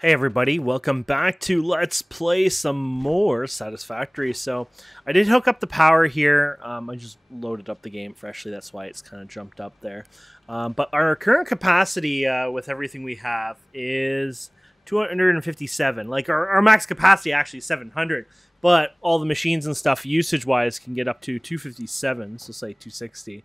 Hey everybody, welcome back to Let's Play some more Satisfactory. So, I did hook up the power here. Um, I just loaded up the game freshly, that's why it's kind of jumped up there. Um, but our current capacity uh, with everything we have is 257. Like, our, our max capacity actually is 700. But all the machines and stuff, usage-wise, can get up to 257, so say 260.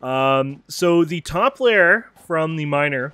Um, so the top layer from the miner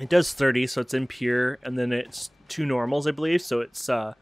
it does 30, so it's impure, and then it's two normals, I believe. So it's uh,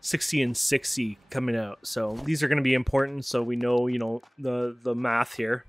60 and 60 coming out. So these are going to be important, so we know, you know, the the math here.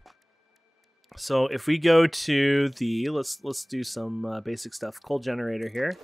So if we go to the let's let's do some uh, basic stuff. Coal generator here.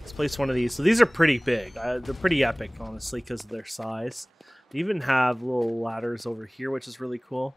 Let's place one of these. So these are pretty big. Uh, they're pretty epic, honestly, because of their size. They even have little ladders over here, which is really cool.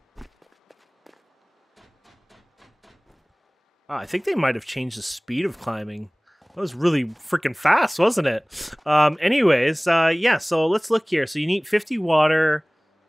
Oh, I think they might have changed the speed of climbing. That was really freaking fast, wasn't it? Um, anyways, uh, yeah, so let's look here. So you need 50 water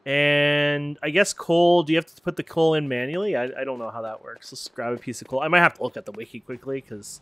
and I guess coal. Do you have to put the coal in manually? I, I don't know how that works. Let's grab a piece of coal. I might have to look at the wiki quickly because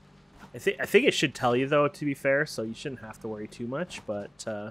I think I think it should tell you though. To be fair, so you shouldn't have to worry too much. But uh,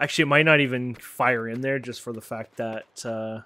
actually, it might not even fire in there just for the fact that. Uh,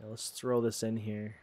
yeah, let's throw this in here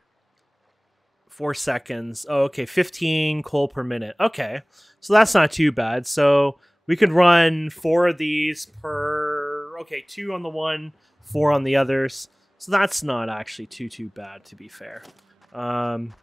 four seconds. Oh, okay, 15 coal per minute. Okay, so that's not too bad. So we could run four of these per. Okay, two on the one, four on the others. So that's not actually too too bad, to be fair. Um,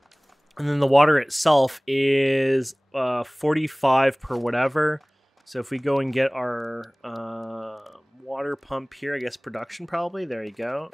and then the water itself is uh, 45 per whatever. So if we go and get our uh, water pump here, I guess production probably. There you go.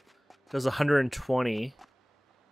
Does 120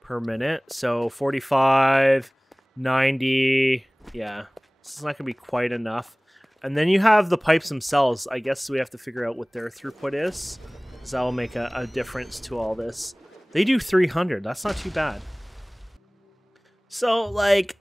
per minute. So 45, 90. Yeah, this is not going to be quite enough. And then you have the pipes themselves. I guess we have to figure out what their throughput is. Because that will make a, a difference to all this. They do 300. That's not too bad. So, like,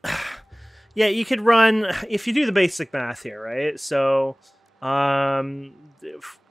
yeah, you could run, if you do the basic math here, right? So, um,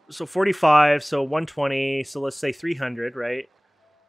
so 45, so 120, so let's say 300, right?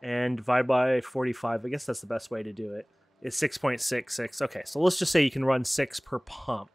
And divide by 45. I guess that's the best way to do it. Is 6.66. Okay, so let's just say you can run six per pump.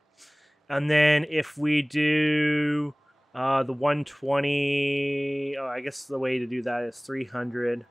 And then if we do uh, the 120, oh, I guess the way to do that is 300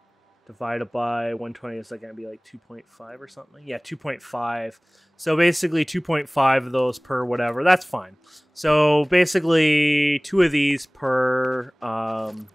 divided by 120 is that going to be like 2.5 or something? Yeah, 2.5. So basically 2.5 of those per whatever. That's fine. So basically two of these per um,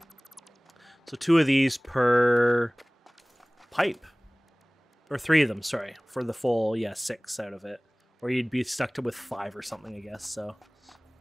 so two of these per pipe. Or three of them, sorry. For the full, yeah, six out of it. Or you'd be stuck to with five or something, I guess. So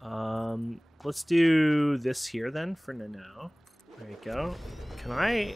um, let's do this here then for now. There you go. Can I...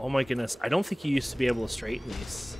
Oh my goodness. I don't think you used to be able to straighten these.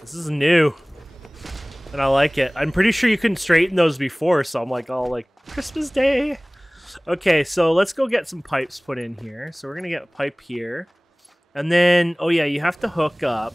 This is new. And I like it. I'm pretty sure you couldn't straighten those before, so I'm like, oh, like, Christmas Day. Okay, so let's go get some pipes put in here. So we're going to get a pipe here. And then, oh yeah, you have to hook up.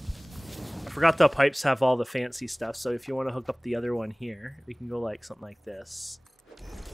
I forgot the pipes have all the fancy stuff. So if you want to hook up the other one here, we can go like something like this.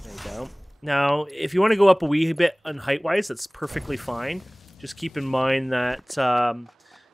There you go. Now, if you want to go up a wee bit on height-wise, that's perfectly fine. Just keep in mind that um,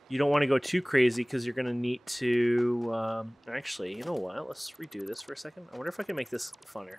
you don't want to go too crazy because you're going to need to... Um, actually, you know what? Let's redo this for a second. I wonder if I can make this funner.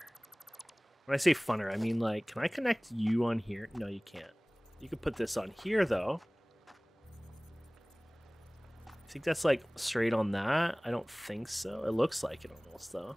When I say funner, I mean like, can I connect you on here? No, you can't. You could put this on here though. I think that's like straight on that. I don't think so. It looks like it almost though.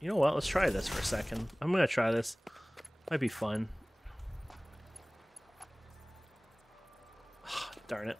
You know what? Let's try this for a second. I'm gonna try this. Might be fun. Ah, darn it.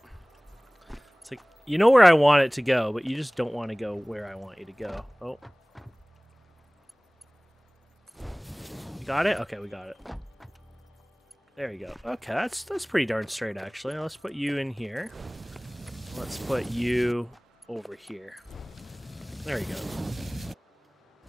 It's like, you know where I want it to go, but you just don't want to go where I want you to go. Oh. Got it? Okay, we got it. There you go. Okay, that's that's pretty darn straight, actually. Let's put you in here. Let's put you over here. There you go.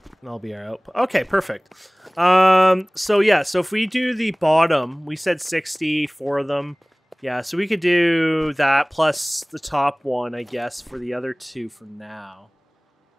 And that'll be our output. Okay, perfect. Um, so yeah, so if we do the bottom, we said 60 for them. Yeah, so we could do that plus the top one, I guess, for the other two for now.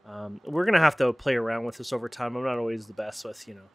Um, we're going to have to play around with this over time. I'm not always the best with, you know,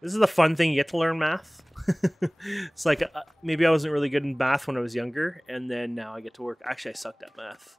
this is the fun thing. You get to learn math. it's like uh, maybe I wasn't really good in math when I was younger, and then now I get to work. Actually, I sucked at math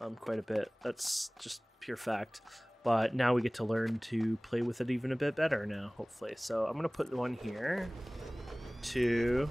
um, quite a bit. That's just pure fact. But now we get to learn to play with it even a bit better now, hopefully. So I'm going to put one here. Two.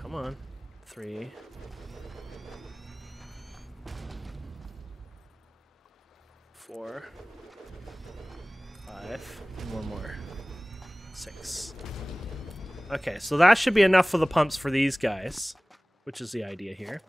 Come on. Three. Four. Five. One more. Six. Okay, so that should be enough for the pumps for these guys, which is the idea here.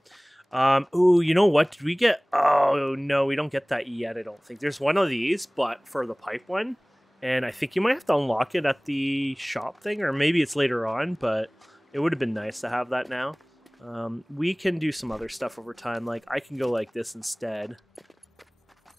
Um, ooh, you know what? Did we get... Oh, no, we don't get that yet, I don't think. There's one of these, but for the pipe one. And I think you might have to unlock it at the shop thing, or maybe it's later on, but it would have been nice to have that now. Um, we can do some other stuff over time. Like, I can go like this instead,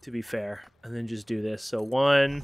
to be fair, and then just do this. So one,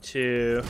two,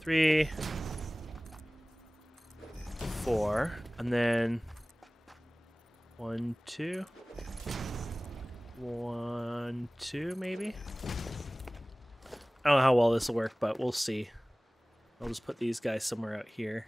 three, four, and then one, two, one, two, maybe? I don't know how well this will work, but we'll see. I'll just put these guys somewhere out here.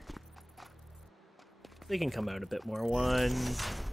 They can come out a bit more. One,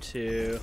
two.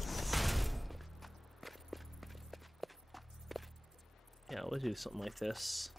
Yeah, we'll do something like this.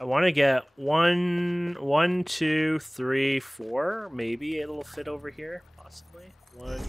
I want to get one, one, two, three, four. Maybe it'll fit over here, possibly. One,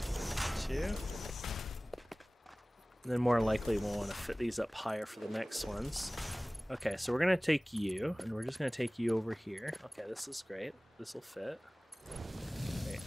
two. And then more likely we'll want to fit these up higher for the next ones. Okay, so we're going to take you, and we're just going to take you over here. Okay, this is great. This will fit.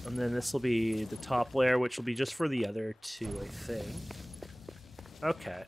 And then this will be the top layer, which will be just for the other two, I think. Okay.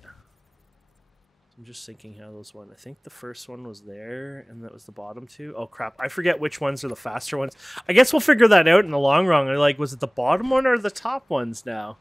I'm just thinking how those went. I think the first one was there, and that was the bottom two. Oh crap! I forget which ones are the faster ones. I guess we'll figure that out in the long run. Like, was it the bottom one or the top ones now?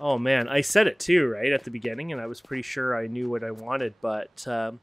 Oh man, I said it too, right at the beginning, and I was pretty sure I knew what I wanted. But um,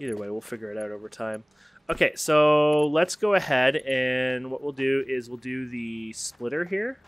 either way, we'll figure it out over time. Okay, so let's go ahead, and what we'll do is we'll do the splitter here,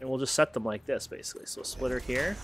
and we'll just set them like this, basically. So splitter here,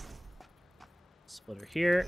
splitter here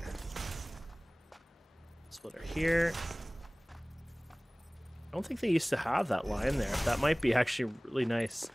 splitter here. I don't think they used to have that line there. That might be actually really nice.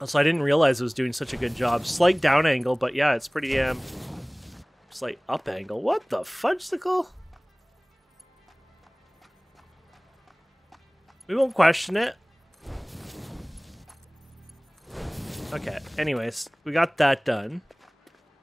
Also, I didn't realize it was doing such a good job. Slight down angle, but yeah, it's pretty um, slight up angle. What the fudgesicle? We won't question it. Okay, anyways, we got that done.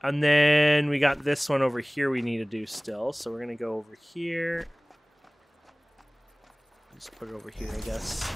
And then we got this one over here we need to do still. So we're going to go over here. Just put it over here, I guess.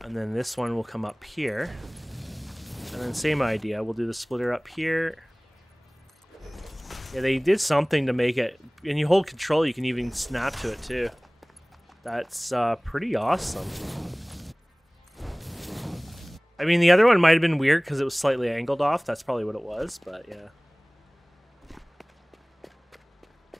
And then this one will come up here. And then same idea. We'll do the splitter up here. Yeah, they did something to make it... And you hold control, you can even snap to it, too. That's uh, pretty awesome. I mean, the other one might have been weird because it was slightly angled off. That's probably what it was, but yeah.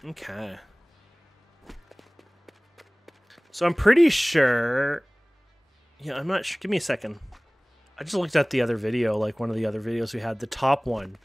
Okay. So I'm pretty sure... Yeah, I'm not sure. Give me a second. I just looked at the other video, like one of the other videos we had. The top one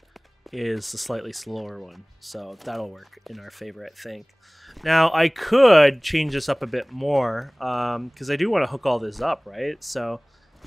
is the slightly slower one. So that'll work in our favor, I think. Now, I could change this up a bit more because um, I do want to hook all this up, right? So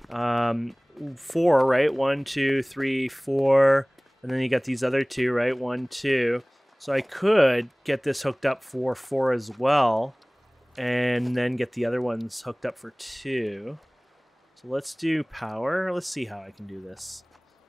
um, four, right? One, two, three, four. And then you got these other two, right? One, two. So I could get this hooked up for four as well. And then get the other ones hooked up for two. So let's do power. Let's see how I can do this.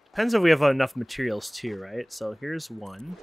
Depends if we have enough materials too, right? So here's one.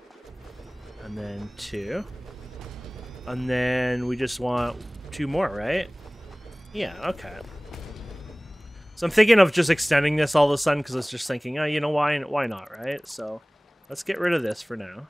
And then two. And then we just want two more, right? Yeah, okay. So I'm thinking of just extending this all of a sudden because I was just thinking, oh, you know, why, why not, right? So let's get rid of this for now.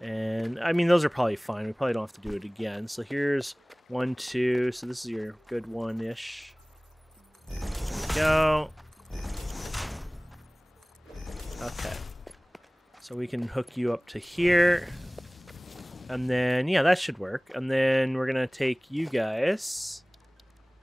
And, I mean, those are probably fine. We probably don't have to do it again. So here's one, two. So this is your good one-ish. Go. Okay. So we can hook you up to here. And then, yeah, that should work. And then we're going to take you guys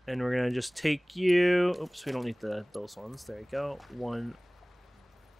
and we're gonna just take you. Oops, we don't need the those ones. There you go. One,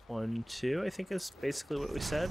one, two. I think is basically what we said.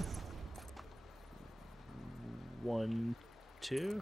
One, two.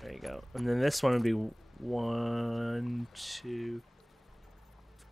There you go. And then this one would be one, two,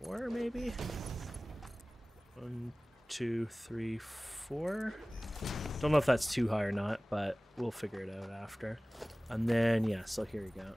four, maybe? One, two, three, four. Don't know if that's too high or not, but we'll figure it out after. And then, yeah, so here we go.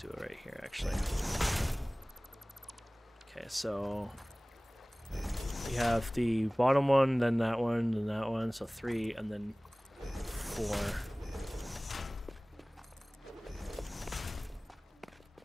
Do it right here, actually. Okay, so we have the bottom one, then that one, then that one, so three, and then four.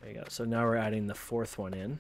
There you go. So now we're adding the fourth one in.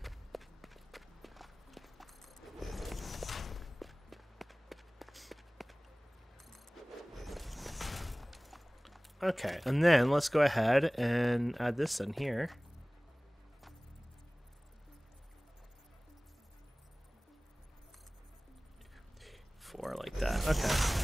Okay, and then let's go ahead and add this in here. Four like that. Okay.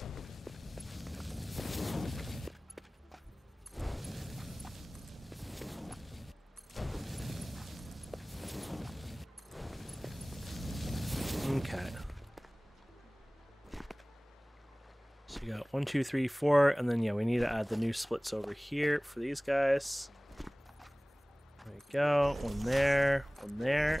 So you got one, two, three, four, and then yeah, we need to add the new splits over here for these guys. There we go. One there, one there.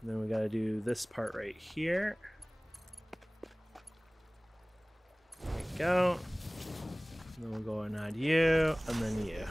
And then we gotta do this part right here. There we go. And then we'll go and add you, and then you.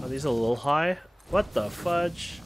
Are these a little high? What the fudge?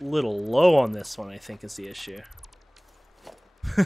little low on this one, I think, is the issue.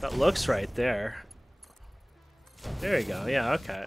that looks right there. There you go. Yeah, okay.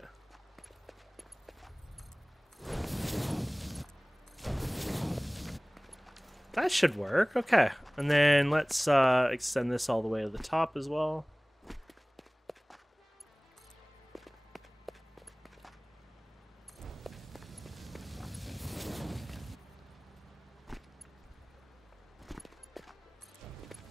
That should work. Okay. And then let's uh, extend this all the way to the top as well.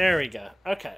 There we go. Okay.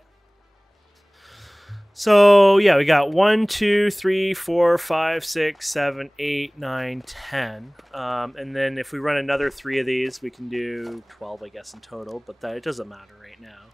So yeah, we got one, two, three, four, five, six, seven, eight, nine, ten, um, and then if we run another three of these, we can do twelve, I guess, in total. But that it doesn't matter right now.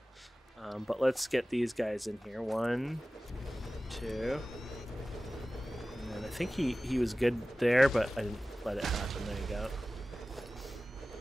Um, but let's get these guys in here. One, two, and I think he he was good there, but I didn't let it happen. There you go.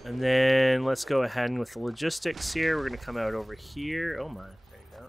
And then let's go ahead and with the logistics here, we're going to come out over here. Oh my, there you go.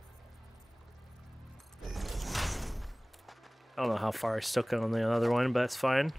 I don't know how far I stuck on the other one, but that's fine.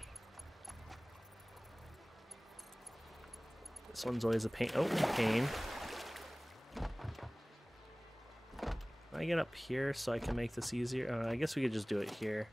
This one's always a pain. Oh, pain. Can I get up here so I can make this easier? Uh, I guess we could just do it here.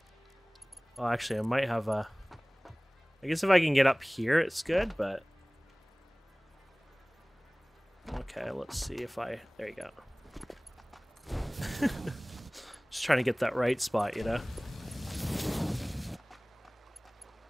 Well, actually, I might have a... I guess if I can get up here, it's good, but... Okay, let's see if I... There you go. Just trying to get that right spot, you know?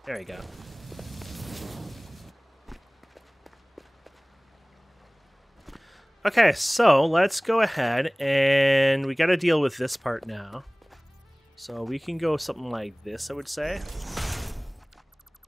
There you go. Okay, so let's go ahead and we got to deal with this part now. So we can go something like this, I would say.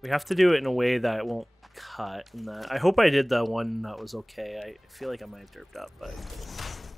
We have to do it in a way that won't cut. And that. I hope I did the one that was okay. I feel like I might have derped up, but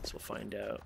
guess we'll find out.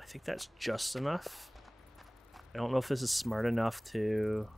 I think that's just enough. I don't know if this is smart enough to...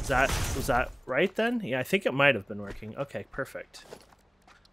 Is that, was that right then? Yeah, I think it might have been working. Okay, perfect.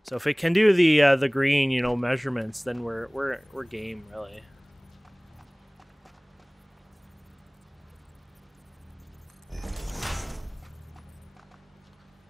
So if it can do the uh, the green, you know, measurements, then we're we're we're game really.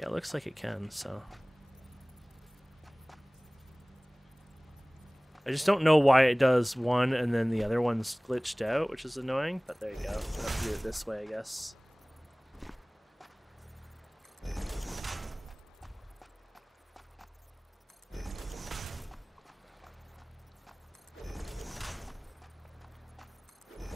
Yeah, it looks like it can, so. I just don't know why it does one and then the other one's glitched out, which is annoying, but there you go. We'll do it this way, I guess.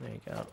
There you go.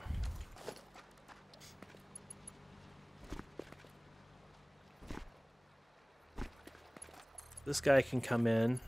This guy can come in.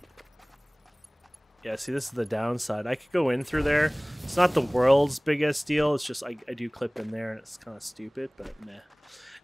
Yeah, see, this is the downside. I could go in through there. It's not the world's biggest deal. It's just I, I do clip in there, and it's kind of stupid, but meh.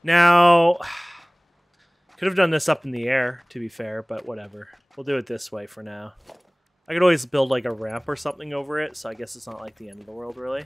Now, could have done this up in the air, to be fair, but whatever. We'll do it this way for now. I could always build like a ramp or something over it, so I guess it's not like the end of the world, really.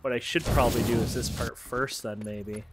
What I should probably do is this part first, then, maybe.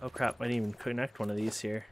Oh crap, I didn't even connect one of these here.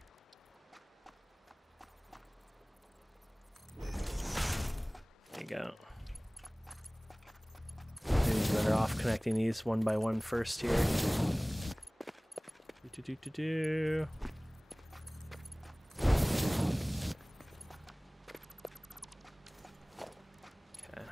There you go. Maybe better off connecting these one by one first here. Do, do, do, do. Okay.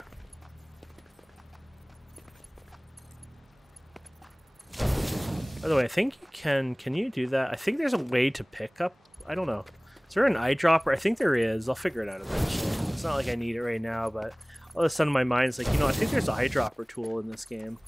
By the way, I think you can. Can you do that? I think there's a way to pick up. I don't know. Is there an eyedropper? I think there is. I'll figure it out eventually. It's not like I need it right now, but all of a sudden my mind's like, you know, I think there's an eyedropper tool in this game.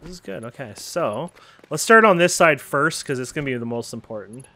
This is good. Okay, so let's start on this side first because it's going to be the most important.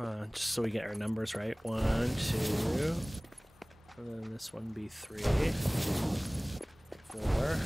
Uh, just so we get our numbers right. One, two, and then this one be three, four,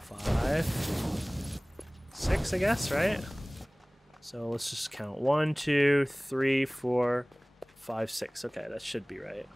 five, six, I guess, right? So let's just count. One, two, three, four, five, six. Okay, that should be right.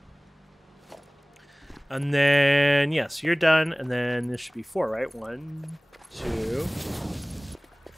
And then, yes, you're done. And then this should be four, right? One, two,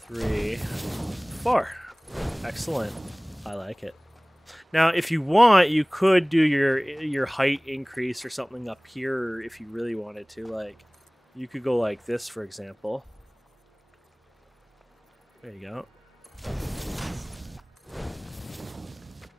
three, four. Excellent. I like it. Now, if you want, you could do your your height increase or something up here if you really wanted to. Like, you could go like this, for example. There you go.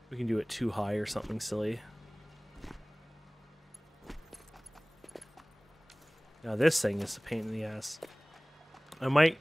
We can do it too high or something silly. Now this thing is a pain in the ass. I might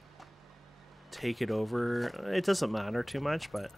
take it over. It doesn't matter too much, but...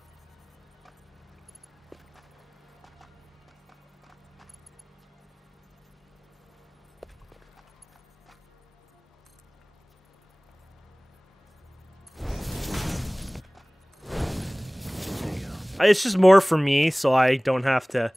There you go. It's just more for me, so I don't have to,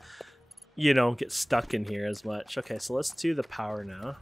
you know, get stuck in here as much. Okay, so let's do the power now.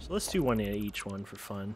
So let's do one in each one for fun.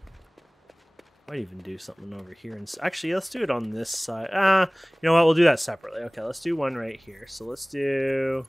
Might even do something over here. And actually, let's do it on this side. Ah, you know what? We'll do that separately. Okay, let's do one right here. So let's do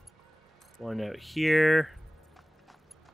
one out here.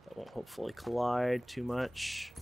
That won't hopefully collide too much.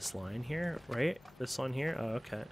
This line here, right? This one here? Oh, okay.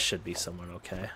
That should be somewhat okay.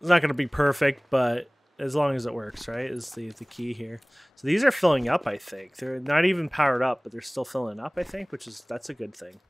It's not going to be perfect, but as long as it works, right, is the, the key here. So these are filling up, I think. They're not even powered up, but they're still filling up, I think, which is, that's a good thing.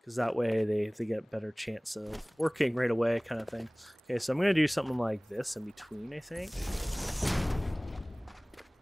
Because that way they, they get better chance of working right away kind of thing. Okay, so I'm going to do something like this in between, I think.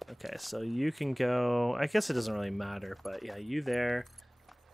Okay, so you can go... I guess it doesn't really matter, but yeah, you there.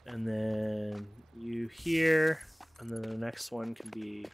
And then you here. And then the next one can be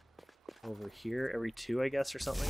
over here every two, I guess, or something.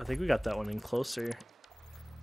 I think we got that one in closer.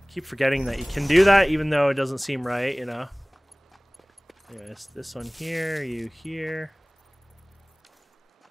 Keep forgetting that you can do that even though it doesn't seem right, you know. Anyways, this one here, you here.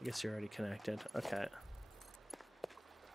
Guess you're already connected. Okay.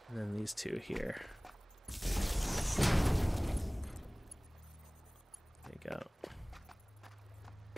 And then these two here. we go.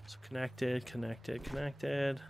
So connected, connected, connected.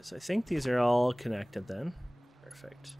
So I think these are all connected then. Perfect.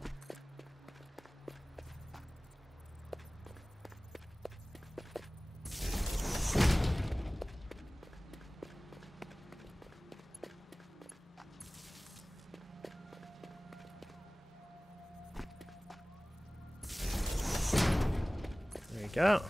Go.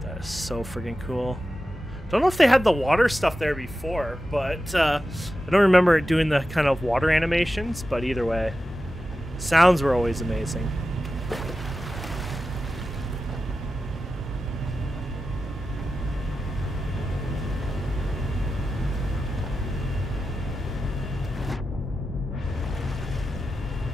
That is so freaking cool. Don't know if they had the water stuff there before, but uh, I don't remember doing the kind of water animations, but either way. Sounds were always amazing.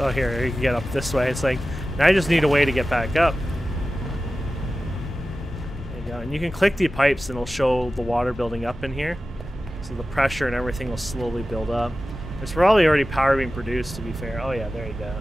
Oh, here, you can get up this way. It's like, I just need a way to get back up. There you go. And you can click the pipes and it'll show the water building up in here. So the pressure and everything will slowly build up. There's probably already power being produced, to be fair. Oh, yeah, there you go.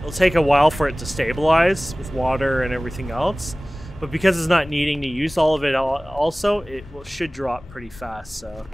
It'll take a while for it to stabilize with water and everything else. But because it's not needing to use all of it also, it should drop pretty fast, so...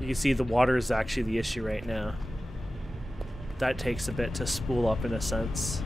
You can see the water is actually the issue right now. That takes a bit to spool up in a sense.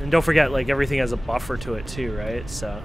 And don't forget, like, everything has a buffer to it too, right? So,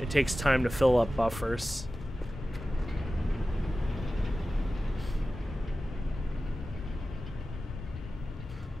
it takes time to fill up buffers.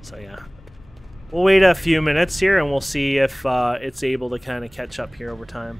So, yeah. We'll wait a few minutes here and we'll see if uh, it's able to kind of catch up here over time.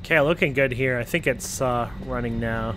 Okay, looking good here. I think it's uh, running now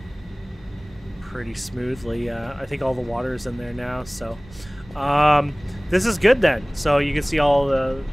pretty smoothly. Uh, I think all the water is in there now, so um, this is good then. So you can see all the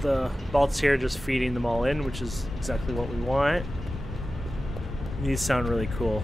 the bolts here just feeding them all in, which is exactly what we want. These sound really cool.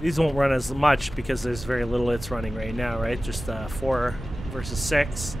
These won't run as much because there's very little it's running right now, right? Just uh, four versus six.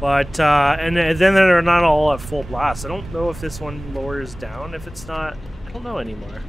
But, uh, and then they're not all at full blast. I don't know if this one lowers down if it's not. I don't know anymore.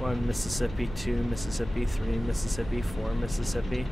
One Mississippi, two Mississippi, three Mississippi, four Mississippi.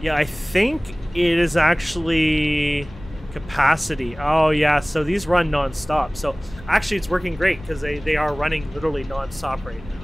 Yeah, I think it is actually capacity. Oh yeah, so these run non-stop. So actually it's working great because they, they are running literally non-stop right now.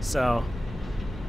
So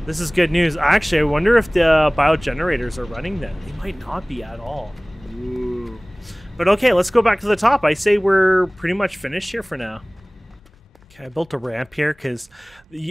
this is good news. Actually, I wonder if the biogenerators are running then. They might not be at all. Ooh. But okay, let's go back to the top. I say we're pretty much finished here for now. Okay, I built a ramp here because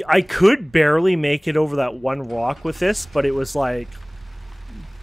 I could barely make it over that one rock with this, but it was like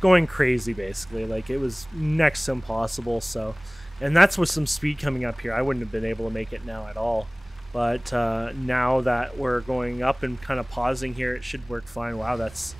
going crazy basically. Like it was next to impossible. So, and that's with some speed coming up here. I wouldn't have been able to make it now at all. But uh, now that we're going up and kind of pausing here, it should work fine. Wow, that's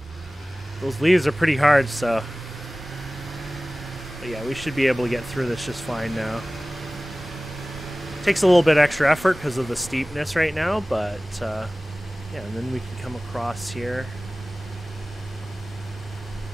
those leaves are pretty hard. So, but yeah, we should be able to get through this just fine now. Takes a little bit extra effort because of the steepness right now, but uh, yeah, and then we can come across here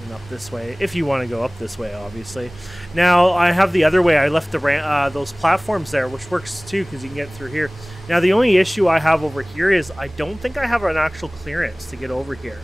and up this way if you want to go up this way obviously. Now i have the other way i left the uh, those platforms there which works too because you can get through here. Now the only issue i have over here is i don't think i have an actual clearance to get over here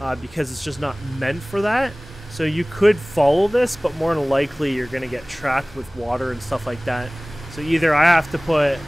uh, because it's just not meant for that. So you could follow this but more than likely you're going to get trapped with water and stuff like that. So either i have to put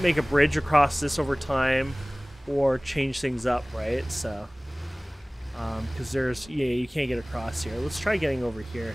make a bridge across this over time or change things up right? So because um, there's yeah you can't get across here. Let's try getting over here.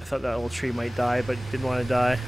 I thought that little tree might die but didn't want to die.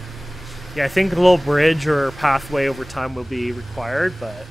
Yeah I think a little bridge or pathway over time will be required but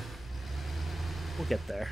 we'll get there.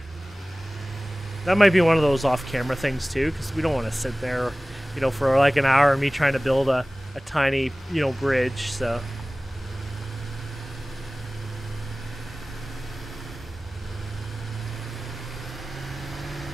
That might be one of those off-camera things too because we don't want to sit there you know, for like an hour, me trying to build a, a tiny, you know, bridge, so.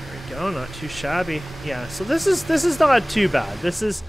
There we go, not too shabby. Yeah, so this is this is not too bad. This is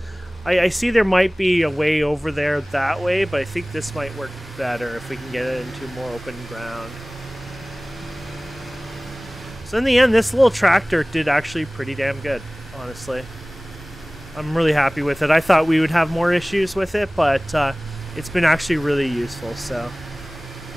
I, I see there might be a way over there that way, but I think this might work better if we can get it into more open ground. So in the end, this little tractor did actually pretty damn good, honestly. I'm really happy with it. I thought we would have more issues with it, but uh, it's been actually really useful, so...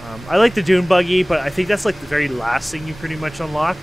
Um, I like the dune buggy, but I think that's like the very last thing you pretty much unlock.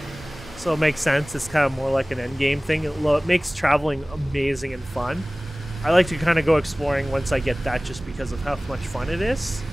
So it makes sense. It's kind of more like an end game thing. It, it makes traveling amazing and fun. I like to kind of go exploring once I get that just because of how much fun it is.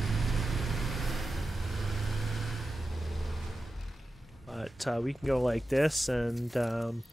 But uh, we can go like this and um,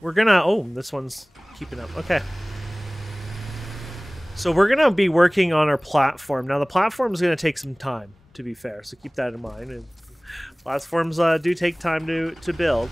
we're gonna, oh, this one's keeping up. Okay. So we're going to be working on our platform. Now the platform is going to take some time, to be fair, so keep that in mind. And platforms uh, do take time to, to build.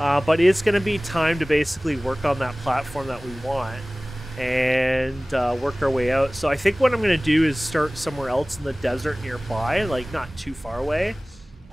Uh, but it's going to be time to basically work on that platform that we want and uh, work our way out. So I think what I'm going to do is start somewhere else in the desert nearby, like not too far away,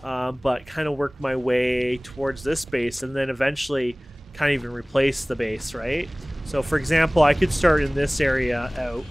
um, but kind of work my way towards this base and then eventually kind of even replace the base, right? So for example, I could start in this area out.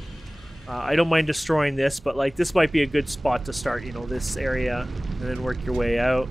Uh, I don't mind destroying this, but like this might be a good spot to start, you know, this area and then work your way out.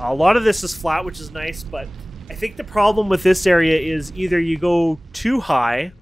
A lot of this is flat, which is nice, but I think the problem with this area is either you go too high,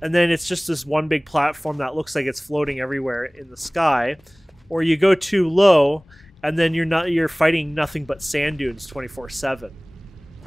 and then it's just this one big platform that looks like it's floating everywhere in the sky, or you go too low, and then you're not you're fighting nothing but sand dunes 24/7.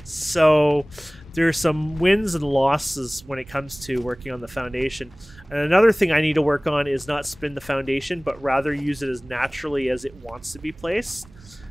So there's some wins and losses when it comes to working on the foundation. And another thing I need to work on is not spin the foundation, but rather use it as naturally as it wants to be placed.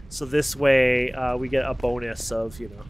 So this way uh, we get a bonus of, you know,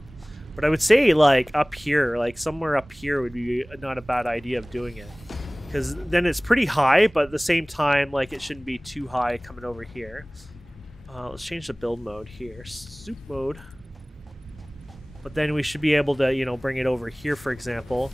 but I would say like up here, like somewhere up here would be not a bad idea of doing it. Because then it's pretty high, but at the same time, like it shouldn't be too high coming over here. Uh, let's change the build mode here. Zoop mode. But then we should be able to, you know, bring it over here, for example.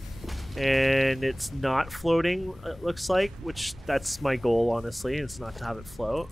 And it's not floating, it looks like, which that's my goal, honestly, is not to have it float.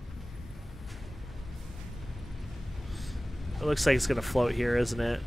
It looks like it's going to float here, isn't it?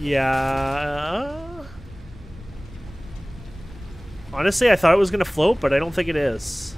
Yeah. Honestly, I thought it was going to float, but I don't think it is.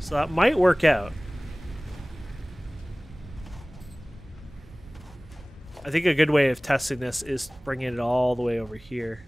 So that might work out. I think a good way of testing this is bringing it all the way over here.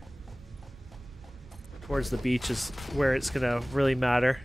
Towards the beach is where it's going to really matter.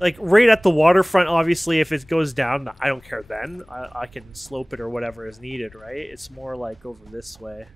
Like right at the waterfront obviously if it goes down i don't care then. I, I, can slope it or whatever is needed right? It's more like over this way.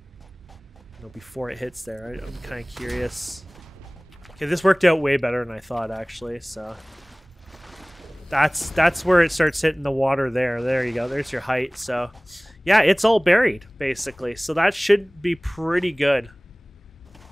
You know before it hits there. I, i'm kind of curious. Okay this worked out way better than i thought actually so that's that's where it starts hitting the water there. There you go. There's your height. So yeah it's all buried basically. So that should be pretty good.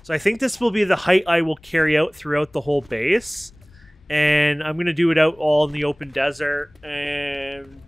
So i think this will be the height i will carry out throughout the whole base. And I'm gonna do it out all in the open desert, and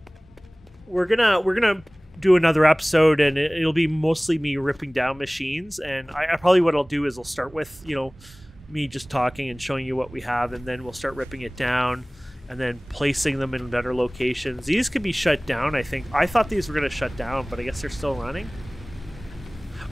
we're gonna we're gonna do another episode, and it, will be mostly me ripping down machines, and I, I, probably what I'll do is I'll start with you know me just talking and showing you what we have, and then we'll start ripping it down. And then placing them in better locations. These could be shut down, I think. I thought these were going to shut down, but I guess they're still running.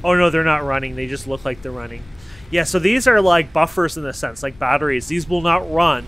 Oh, no, they're not running. They just look like they're running. Yeah, so these are like buffers in a sense, like batteries. These will not run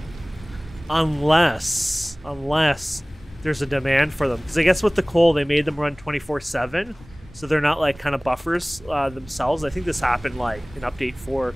unless unless there's a demand for them. Because I guess with the coal, they made them run 24/7, so they're not like kind of buffers uh, themselves. I think this happened like in update four,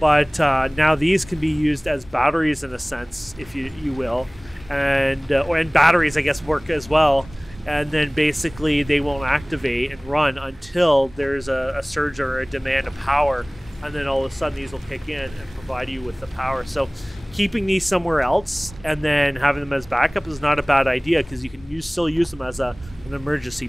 but uh, now these can be used as batteries in a sense, if you you will, and uh, or and batteries I guess work as well. And then basically they won't activate and run until there's a, a surge or a demand of power and then all of a sudden these will kick in and provide you with the power. So keeping these somewhere else and then having them as backup is not a bad idea because you can use, still use them as a, an emergency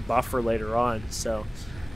buffer later on. So,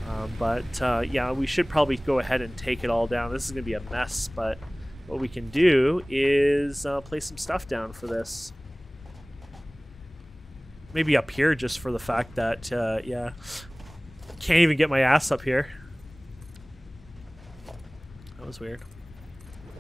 um, but uh, yeah, we should probably go ahead and take it all down. This is going to be a mess, but what we can do is uh, place some stuff down for this. Maybe up here just for the fact that, uh, yeah, can't even get my ass up here. That was weird.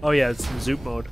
Oh yeah, it's in Zoop mode.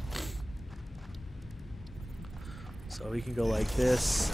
So we can go like this.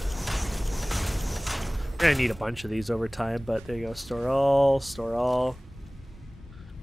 We're gonna need a bunch of these over time, but there you go. Store all, store all.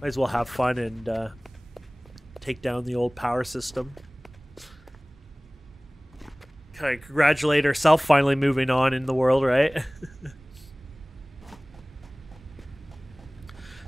Might as well have fun and uh, take down the old power system. Kind of congratulate herself finally moving on in the world, right?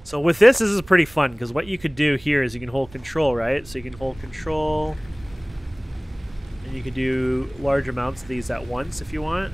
so with this, this is pretty fun because what you could do here is you can hold control, right? So you can hold control and you can do large amounts of these at once if you want.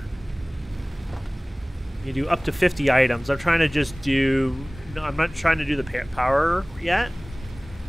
You do up to 50 items. I'm trying to just do... No, I'm not trying to do the power yet.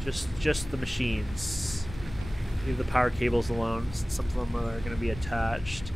Just, just the machines. Leave the power cables alone. Some of them are going to be attached.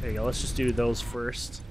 There you go. Let's just do those first.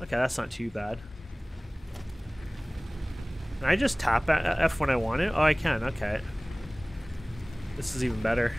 Okay, that's not too bad. Can I just tap F when I want it? Oh, I can. Okay. This is even better.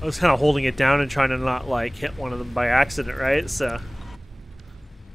I was kind of holding it down and trying to not, like, hit one of them by accident, right? So...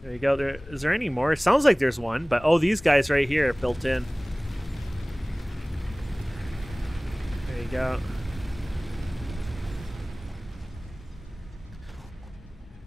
There you go. There, is there any more? It sounds like there's one, but... Oh, these guys right here are built in. There you go.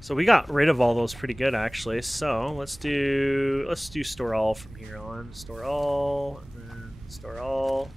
So we got rid of all those pretty good actually. So let's do let's do store all from here on. Store all and then store all.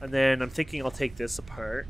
And then I'm thinking I'll take this apart.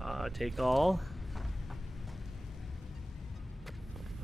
Uh, take all.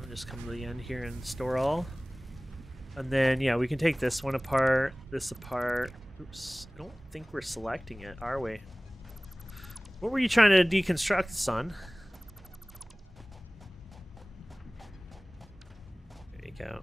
I'll just come to the end here and store all. And then yeah, we can take this one apart, this apart, Oops. I don't think we're selecting it, are we? What were you trying to deconstruct, son? There you go.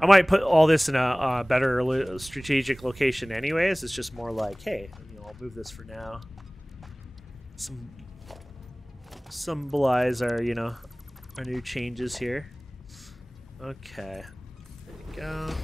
I might put all this in a, better strategic location anyways. It's just more like, hey, you know, I'll move this for now. Some symbolize are, you know, our new changes here. Okay. Go.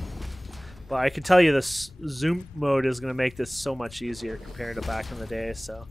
But I can tell you this Zoop mode is going to make this so much easier compared to back in the day. So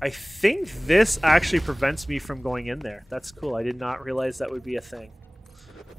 I think this actually prevents me from going in there. That's cool. I did not realize that would be a thing.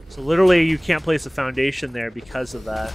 So literally you can't place a foundation there because of that.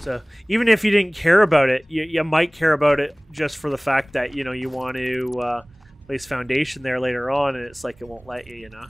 So even if you didn't care about it, you, you might care about it just for the fact that, you know, you want to uh, place foundation there later on and it's like it won't let you, you know.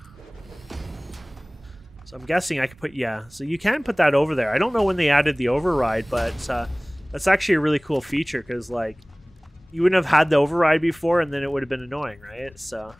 So I'm guessing I could put, yeah, so you can put that over there. I don't know when they added the override, but uh, that's actually a really cool feature because, like, you wouldn't have had the override before and then it would have been annoying, right? So,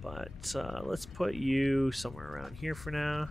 but uh, let's put you somewhere around here for now.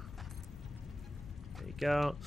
There you go.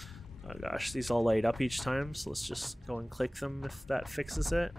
Oh gosh, these all light up each time, so let's just go and click them if that fixes it.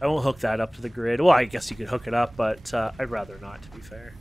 I won't hook that up to the grid. Well, I guess you could hook it up, but uh, I'd rather not, to be fair.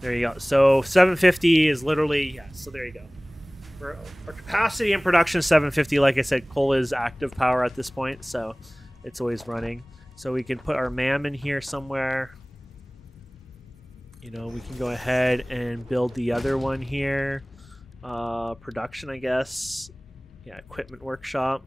There you go. So 750 is literally, yeah, so there you go. For our capacity and production 750, like I said, coal is active power at this point, so it's always running. So we can put our MAM in here somewhere. You know, we can go ahead and build the other one here. Uh, production, I guess. Yeah, equipment workshop.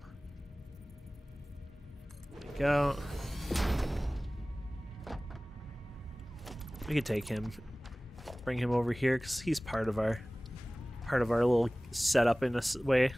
There we go. We could take him, bring him over here because he's part of our part of our little setup in a way.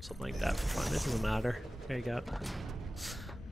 Something like that for fun. It doesn't matter. There you go.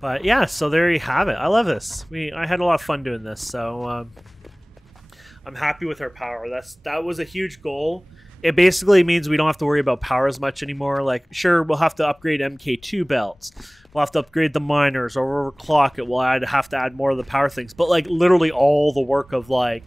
But yeah, so there you have it. I love this. We I had a lot of fun doing this, so um, I'm happy with our power. That's that was a huge goal it basically means we don't have to worry about power as much anymore. Like, sure, we'll have to upgrade MK2 belts. We'll have to upgrade the miners or overclock it. We'll add, have to add more of the power things. But, like, literally all the work of, like,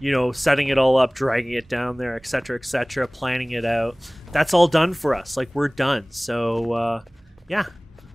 you know, setting it all up, dragging it down there, etc., etc., planning it out, that's all done for us. Like, we're done. So, uh, yeah,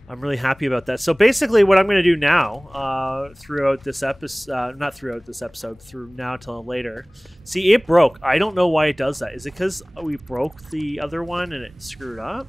I'm really happy about that. So basically, what I'm going to do now, uh, throughout this episode, uh, not throughout this episode, through now till later. See, it broke. I don't know why it does that. Is it because we broke the other one and it screwed up?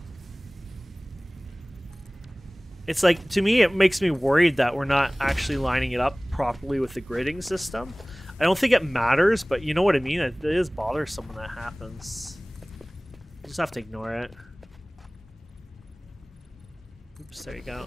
It's like to me, it makes me worried that we're not actually lining it up properly with the gridding system. I don't think it matters, but you know what I mean. It, it is bothersome when that happens. You just have to ignore it. Oops, there you go.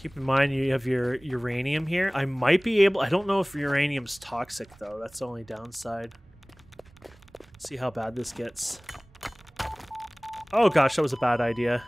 Keep in mind you have your uranium here. I might be able... I don't know if uranium's toxic, though. That's the only downside. see how bad this gets. Oh gosh, that was a bad idea.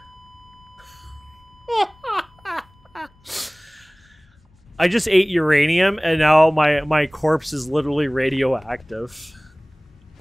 I just ate uranium and now my, my corpse is literally radioactive.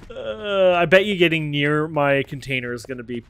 Uh, I bet you getting near my container is going to be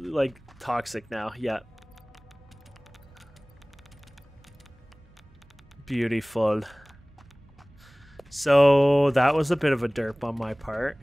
like toxic now. Yeah. Beautiful. So that was a bit of a derp on my part.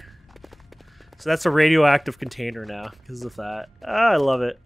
So that's a radioactive container now because of that. Ah, I love it.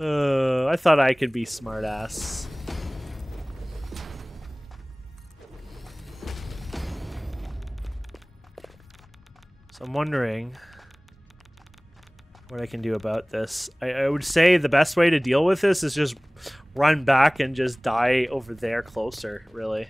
Uh, I thought I could be smartass. So I'm wondering what I can do about this. I, I would say the best way to deal with this is just run back and just die over there closer, really.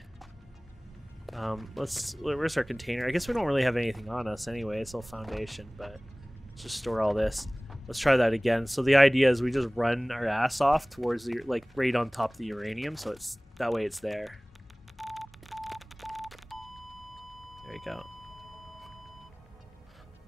Um, let's, where's our container? I guess we don't really have anything on us anyway. It's all foundation, but let's just store all this. Let's try that again. So the idea is we just run our ass off towards the, like, right on top of the uranium, so it's, that way it's there. There we go.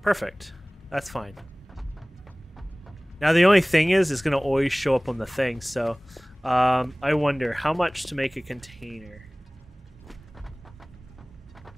Perfect. That's fine. Now the only thing is, it's going to always show up on the thing, so um, I wonder how much to make a container.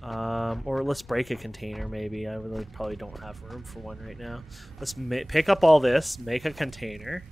Um, or let's break a container, maybe. I really probably don't have room for one right now. Let's pick up all this, make a container.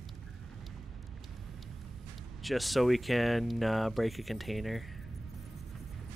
Just so we can uh, break a container.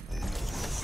There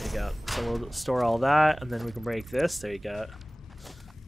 you go. So we'll store all that, and then we can break this. There you go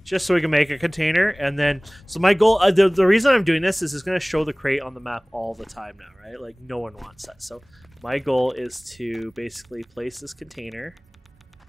just so we can make a container. And then, so my goal, uh, the, the reason I'm doing this is it's going to show the crate on the map all the time now, right? Like, no one wants that. So my goal is to basically place this container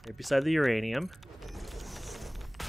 right beside the uranium.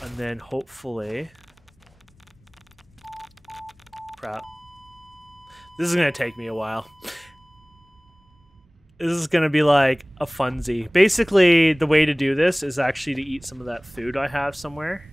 And then hopefully... Crap. This is going to take me a while. This is going to be like a funsy. Basically, the way to do this is actually to eat some of that food I have somewhere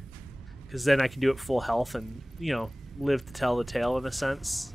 because then I can do it full health and you know live to tell the tale in a sense.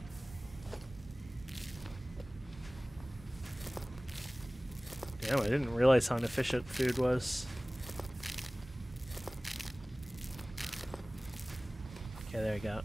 Damn, I didn't realize how inefficient food was. Okay, there we go.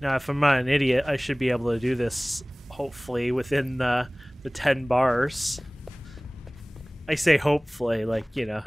Now, if I'm not an idiot, I should be able to do this, hopefully, within the, the 10 bars. I say hopefully, like, you know.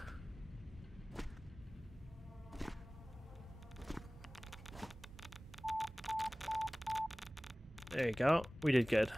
There you go. We did good.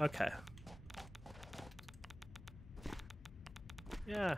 Okay. Yeah.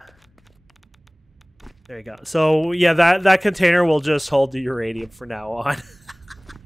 There you go. So, yeah, that, that container will just hold the uranium for now on.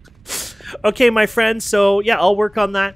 okay, my friends. So, yeah, I'll work on that.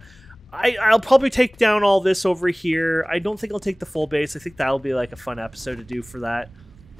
I, I'll probably take down all this over here. I don't think I'll take the full base. I think that'll be like a fun episode to do for that.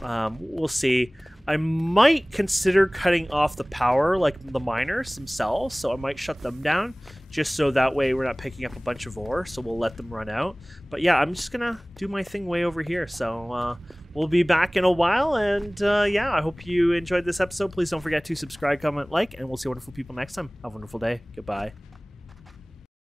Um, we'll see. I might consider cutting off the power, like the miners themselves, so I might shut them down, just so that way we're not picking up a bunch of ore, so we'll let them run out. But yeah, I'm just gonna do my thing way over here, so uh, we'll be back in a while, and uh, yeah, I hope you enjoyed this episode. Please don't forget to subscribe, comment, like, and we'll see wonderful people next time. Have a wonderful day. Goodbye.